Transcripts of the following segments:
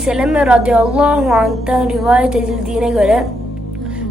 Seleme radıyallahu anh'tan rivayet edildiğine göre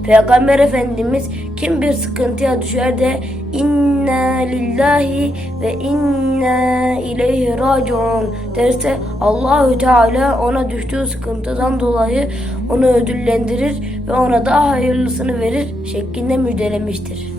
Peygamber Efendimiz kim bir sıkıntıya düşer de inna lillahi ve inna ileyhi raciun derse Allahü Teala ona düştüğü sıkıntıdan dolayı onu ödüllendirir ve ona daha hayırlısını verir şeklinde müjdelemiştir.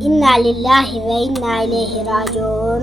İnna lillahi ve inna ileyhi raciun.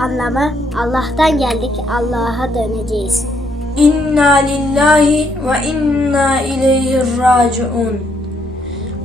Anlamı Allah'tan geldik Allah'a döneceğiz. İnna lillahi ve inna ileyhi raciun.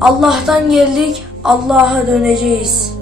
Allah'tan geldik, Allah'a döneceğiz.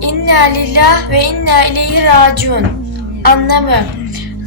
İnna lillah ve inna ileyhi raciun. Anlamı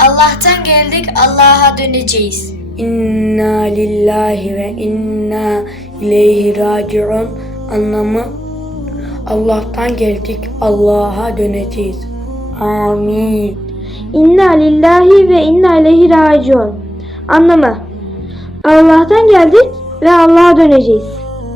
Allah'tan geldik Allah'a döneceğiz. İnna lillahi ve inna ileyhi raciun. Anlamı Allah'tan geldik, Allah'a döneceğiz. Amin. İnna lillahi ve inna ileyhi raciun. Anlamı Allah'tan geldik ve Allah'a döneceğiz.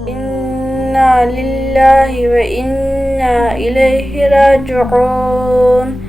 İnna lillahi ve inna ileyhi raciun.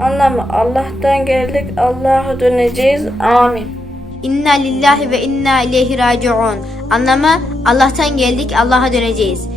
Anlamı Allah'tan geldik, Allah'a döneceğiz. Amin. İnna lillahi ve inna ileyhi raciun. Anlamı Allah'tan geldik Allah'a döneceğiz.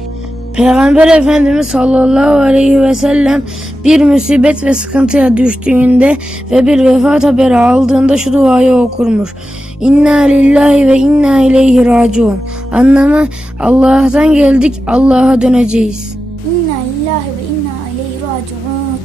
Peygamber Efendimiz sallallahu aleyhi ve sellem bir musibet ve sıkıntıya düştüğünde ve bir vefat haberi aldığında şu duayı okurmuş. İnna lillahi ve inna ileyhi raciun. Anlamı Allah'tan geldik Allah'a döneceğiz. İnna lillahi ve inna ileyhi raciun.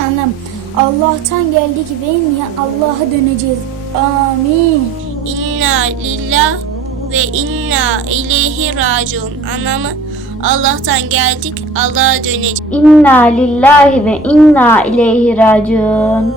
Anlam Allah'tan geldik ve inna Allah'a döneceğiz. Amin. İnna lillah ve inna ileyhi raciun. Anlamı Allah'tan geldik, Allah'a döneceğiz. İnna lillahi ve inna ileyhi raciun.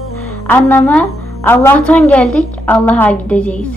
Anlamı Allah'tan geldik Allah'a gideceğiz.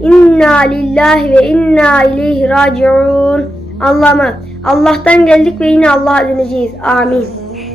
İnna lillahi ve inna ileyhi raciun. Anlamı Allah'tan geldik ve yine Allah'a döneceğiz. Amin.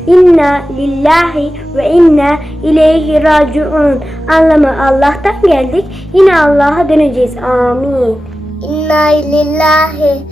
İnna lillahi ve inna ileyhi raciun. Anlamı Allah'tan geldik yine Allah'a döneceğiz. Amin. İnna lillahi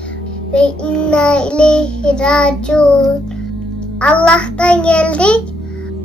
ve inna ileyhi raciun. Allah'tan geldik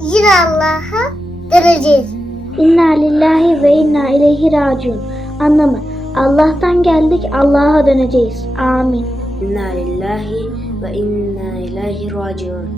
yine Allah'a döneceğiz. İnna lillahi ve inna ileyhi raciun. Anlamı Allah'tan geldik Allah'a döneceğiz. Amin. İnna lillahi ve inna ileyhi raciun.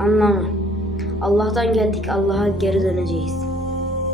Anlamı Allah'tan geldik Allah'a geri döneceğiz.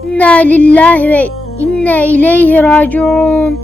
İnna lillahi ve inna ileyhi raciun.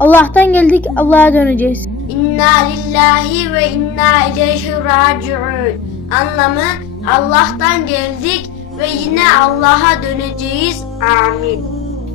Allah'tan geldik Allah'a döneceğiz. İnna lillahi ve inna ileyhi raciun. Anlamı Allah'tan geldik ve yine Allah'a döneceğiz. Amin.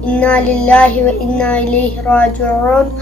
İnna lillahi ve inna ileyhi raciun.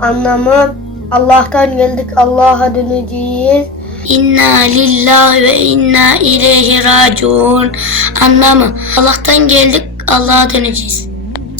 Anlamı Allah'tan geldik Allah'a döneceğiz. İnna lillahi ve inna ileyhi raciun. Anlamı Allah'tan geldik, Allah'a döneceğiz.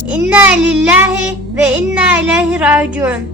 İnna lillahi ve inna ileyhi raciun.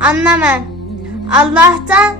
Anlamı Allah'tan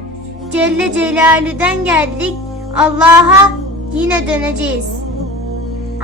Celle Celaluhu'dan geldik Allah'a yine döneceğiz.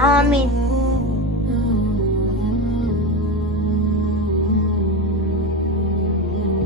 Amin.